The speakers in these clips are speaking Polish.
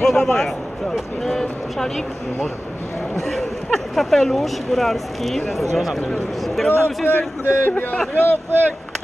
pas, y, szalik, kapelusz góralski. Robert Demian, Robert!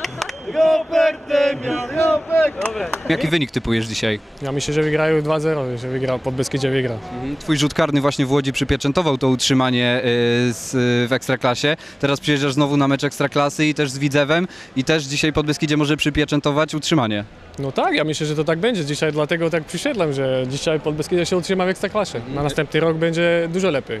Robert Demian, Robert! Jaki wynik typujesz dzisiaj? Ja myślę, że wygrają 2-0, że wygra, Podbeskidzie wygra. Twój rzut karny właśnie w Łodzi przypieczętował to utrzymanie y, z, w Ekstraklasie. Teraz przyjeżdżasz znowu na mecz Ekstraklasy i też z Widzewem i też dzisiaj Podbeskidzie może przypieczętować utrzymanie. No tak, ja myślę, że to tak będzie dzisiaj, dlatego tak przysiedlam, że dzisiaj Podbeskidzie się utrzyma w Ekstraklasie. Na następny rok będzie dużo lepiej.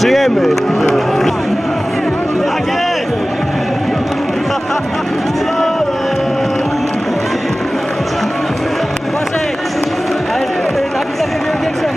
Żyjemy! Tak jest! Uważaj, ale na miał większe.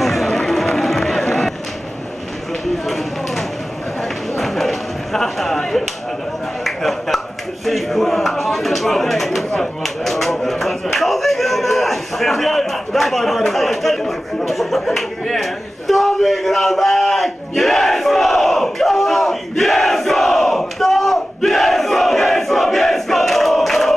To wygrał mecz! Bielsko!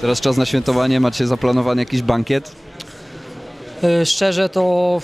Teraz czas na świętowanie, macie zaplanowany jakiś bankiet? Y, Szczerze to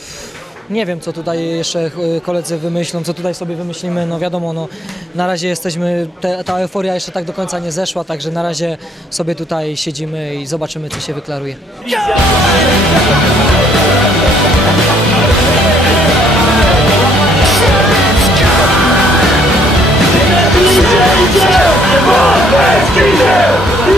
nie wiem, co tutaj jeszcze y, koledzy wymyślą, co tutaj sobie wymyślimy. No wiadomo, no, na razie jesteśmy, te, ta euforia jeszcze tak do końca nie zeszła, także na razie sobie tutaj siedzimy i zobaczymy, co się wyklaruje.